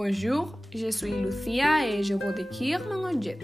Bonjour, je suis Lucia et je vais décrire mon objet.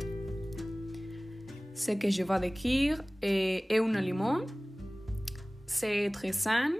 Ce que je vais décrire est, est un aliment. C'est très sain.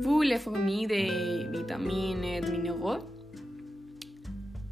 Vous les fournit des vitamines et des minéraux.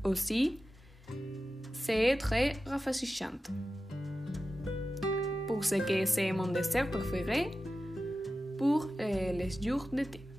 Aussi, c'est très rafraîchissant. Pour ce que c'est mon dessert préféré pour euh, les jours d'été.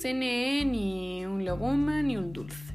Ce n'est ni un légume ni un dulce.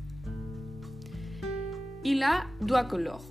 Il a deux couleurs,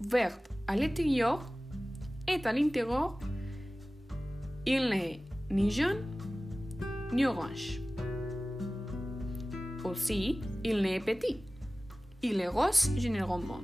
vert à l'extérieur et à l'intérieur, il n'est ni jaune ni orange. Aussi, il n'est petit. Il est rose généralement.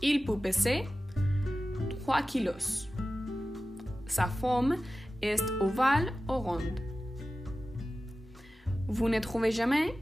Il peut peser 3 kilos. Sa forme est ovale ou ronde. Vous ne trouvez jamais?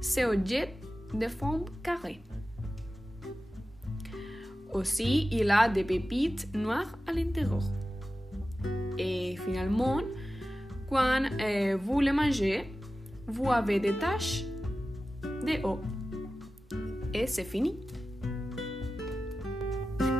Ces objets de forme carrée. Aussi, il a des pépites noires à l'intérieur. Et finalement, quand euh, vous le mangez, vous avez des taches de haut. Et c'est fini.